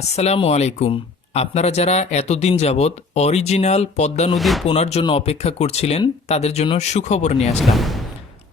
আসসালামু আলাইকুম। আপনারা যারা এতদিন যাবৎ অরিজিনাল পদ্মা নদীর পোনার জন্য অপেক্ষা করছিলেন, তাদের জন্য সুখবর নিয়ে আসলাম।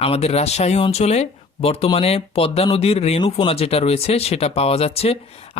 আমাদের রাজশাহী অঞ্চলে বর্তমানে পদ্মা নদীর রেণু পোনা যেটা রয়েছে, সেটা পাওয়া যাচ্ছে।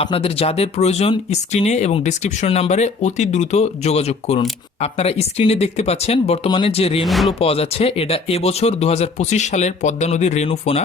আপনাদের যাদের প্রয়োজন, স্ক্রিনে এবং ডিসক্রিপশন নাম্বারে অতি দ্রুত যোগাযোগ করুন। আপনারা স্ক্রিনে দেখতে পাচ্ছেন, বর্তমানে যে রেণুগুলো পাওয়া যাচ্ছে, এটা এবছর দু হাজার পঁচিশ সালের পদ্মা নদীর রেণু পোনা।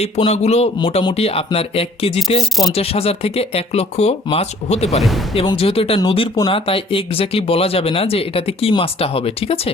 এই পোনাগুলো মোটামুটি আপনার এক কেজিতে পঞ্চাশ হাজার থেকে এক লক্ষ মাছ হতে পারে। এবং যেহেতু এটা নদীর পোনা, তাই এক্স্যাক্টলি বলা যাবে না যে এটাতে কি মাছটা হবে, ঠিক আছে?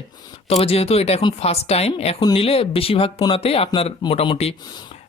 তবে যেহেতু এটা এখন ফার্স্ট টাইম এখন নিলে বেশিরভাগ পোনাতে আপনার মোটামুটি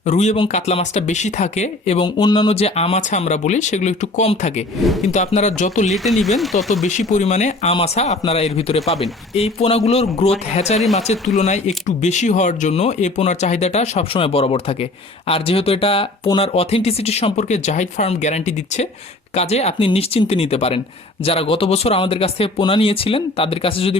রুই এবং কাতলা মাছটা বেশি থাকে এবং অন্যান্য যে আম আছে আমরা বলি, সেগুলো একটু কম থাকে। কিন্তু আপনারা যত লেটে নেবেন, তত বেশি পরিমাণে আম আমাছা আপনারা এর ভিতরে পাবেন। এই পোনাগুলোর গ্রোথ হ্যাচারি মাছের তুলনায় একটু বেশি হওয়ার জন্য এই পোনার চাহিদাটা সবসময় বরাবর থাকে। আর যেহেতু এটা পোনার অথেন্টিসিটি সম্পর্কে জাহিদ ফার্ম গ্যারান্টি দিচ্ছে কাজে আপনি নিশ্চিন্তে নিতে পারেন। যারা গত বছর আমাদের কাছ থেকে পোনা নিয়েছিলেন, তাদের কাছে যদি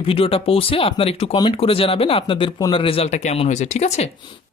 ভিডিওটা পৌঁছে আপনারা একটু কমেন্ট করে জানাবেন আপনাদের পোনার রেজাল্টটা কেমন হয়েছে, ঠিক আছে?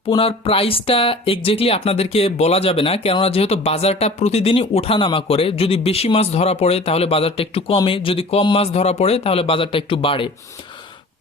পোনার প্রাইসটা এক্স্যাক্টলি আপনাদেরকে বলা যাবে না, কেননা যেহেতু বাজারটা প্রতিদিনই ওঠানামা করে, যদি বেশি মাছ ধরা পড়ে তাহলে বাজারটা একটু কমে, যদি কম মাছ ধরা পড়ে তাহলে বাজারটা একটু বাড়ে।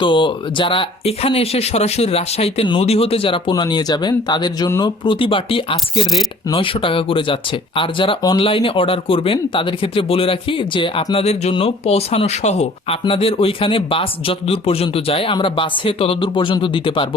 তো যারা এখানে এসে সরাসরি রাজশাহীতে নদী হতে যারা পোনা নিয়ে যাবেন, তাদের জন্য প্রতি বাটি আজকের রেট নয়শো টাকা করে যাচ্ছে। আর যারা অনলাইনে অর্ডার করবেন, তাদের ক্ষেত্রে বলে রাখি যে আপনাদের জন্য পৌঁছানো সহ আপনাদের ওইখানে বাস যতদূর পর্যন্ত যায়, আমরা বাসে ততদূর পর্যন্ত দিতে পারব।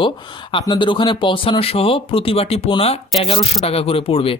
আপনাদের ওখানে পৌঁছানো সহ প্রতি বাটি পোনা এগারোশো টাকা করে পড়বে।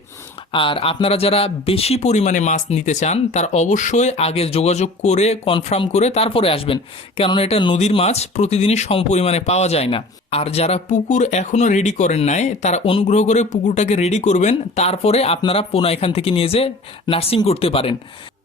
আর আপনারা যারা বেশি পরিমাণে মাছ নিতে চান, তার অবশ্যই আগে যোগাযোগ করে কনফার্ম করে তারপরে আসবেন। কেননা এটা নদীর মাছ প্রতিদিনই সম পরিমাণে পাওয়া যায় না। আর যারা পুকুর এখনও রেডি করেন নাই, তারা অনুগ্রহ করে পুকুরটাকে রেডি করবেন, তারপরে আপনারা পোনা এখান থেকে নিয়ে যে নার্সিং করতে পারেন।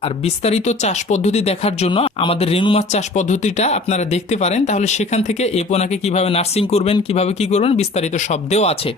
আর বিস্তারিত চাষ পদ্ধতি দেখার জন্য আমাদের রেণু মাছ চাষ পদ্ধতিটা আপনারা দেখতে পারেন, তাহলে সেখান থেকে এ পোনাকে কীভাবে নার্সিং করবেন, কীভাবে কি করবেন বিস্তারিত সব দেওয়া আছে।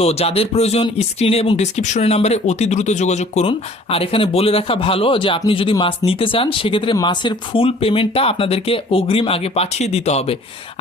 তো যাদের প্রয়োজন স্ক্রিনে এবং ডিসক্রিপশনের নাম্বারে অতি দ্রুত যোগাযোগ করুন। আর এখানে বলে রাখা ভালো যে, আপনি যদি মাছ নিতে চান, সেক্ষেত্রে মাছের ফুল পেমেন্টটা আপনাদেরকে অগ্রিম আগে পাঠিয়ে দিতে হবে।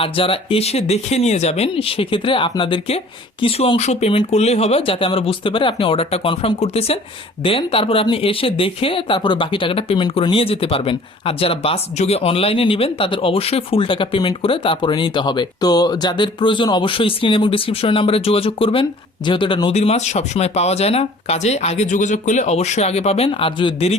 আর যারা এসে দেখে নিয়ে যাবেন, সেক্ষেত্রে আপনাদেরকে কিছু অংশ পেমেন্ট করলেই হবে, যাতে আমরা বুঝতে পারি আপনি অর্ডারটা কনফার্ম করতেছেন। দেন তারপর আপনি এসে দেখে তারপরে বাকি টাকাটা পেমেন্ট করে নিয়ে যেতে পারবেন। আর যারা বাস যোগে অনলাইনে নেবেন, তাদের অবশ্যই ফুল টাকা পেমেন্ট করে তারপরে নিতে হবে। তো যাদের প্রয়োজন অবশ্যই স্ক্রিন এবং ডিসক্রিপশনের নাম্বারে যোগাযোগ করবেন। যেহেতু এটা নদীর মাছ, সবসময় পাওয়া যায় না। কাজে আগে যোগাযোগ করলে অবশ্যই আগে পাবেন, আর যদি দেরি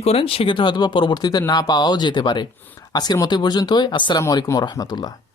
করেন, সেক্ষেত্রে হয়তো পরবর্তীতে না পাওয়াও যেতে পারে। আজকের মতো পর্যন্তই। আসসালামু আলাইকুম রহমতুল্লাহ।